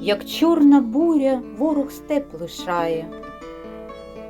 як чорна буря, ворог степ лишає,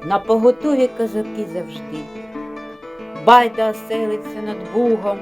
на поготові козаки завжди. Байда оселиться над Бугом,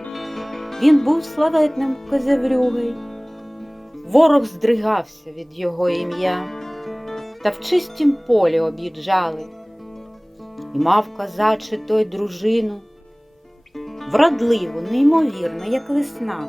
він був славетним козяврюгой. Ворог здригався від його ім'я, та в чистім полі об'їжджали, і мав козачий той дружину, вродливу, неймовірно, як весна,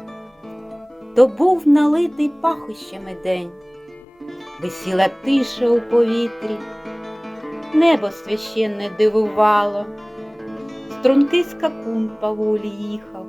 то був налитий пахощами день, висіла тиша у повітрі, небо священне дивувало, стрункий скакун по волі їхав,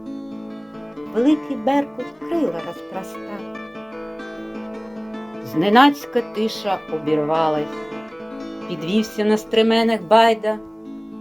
великий беркут крила розпростав. Зненацька тиша обірвалась, підвівся на стременах байда,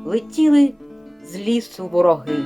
летіли з лісу вороги,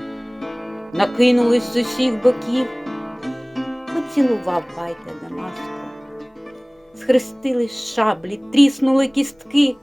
накинулись з усіх боків, поцілував байда Дамаско. Схрестились шаблі, тріснули кістки,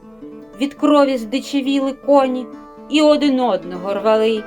від крові здичавіли коні і один одного рвали.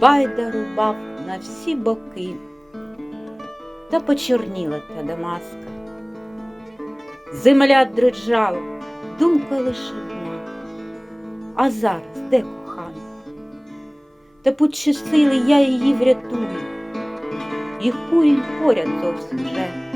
Байда рубав на всі боки, та почорніла та Дамаска. Земля дрижала, думка лише одна. А зараз де кохана? Та сили я її врятую, їх курінь поряд зовсім вже.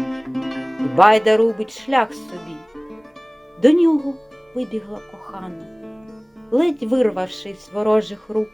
Байда рубить шлях собі. До нього вибігла кохана, ледь вирвавшись з ворожих рук.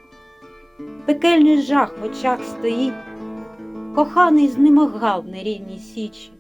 Пекельний жах в очах стоїть, коханий знемагав в нерівній січі.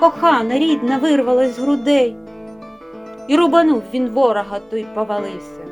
Кохана рідна вирвалась з грудей, і рубанув він ворога, той повалився.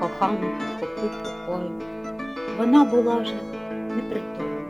Кохану підхопив рукою, вона була вже непритомна.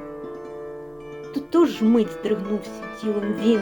То ту ж мить здригнувся тілом він,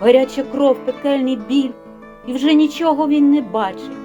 гаряча кров, пекельний біль, і вже нічого він не бачив,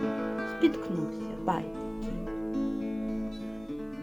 спіткнувся байдикий.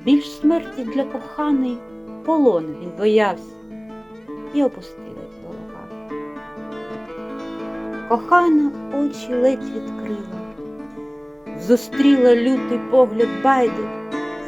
Більш смерті для коханої полон він боявся і опустилась голова. Кохана очі ледь відкрила, зустріла лютий погляд байди,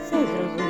все зрозуміло.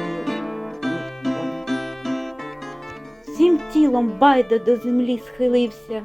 Всім тілом байда до землі схилився,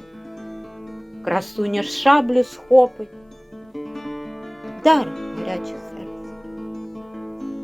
красуня шаблю схопить, дарить гаряче серце,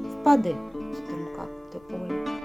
впаде в струмках до поля.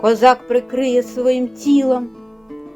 Козак прикриє своїм тілом,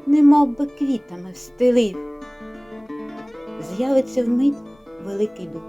немов би квітами встелив. З'явиться вмить великий дуб.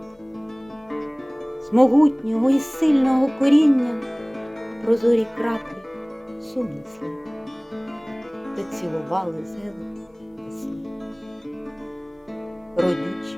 З могутнього і сильного коріння прозорі краплі сум несли, та цілували зелень весни. Родючі,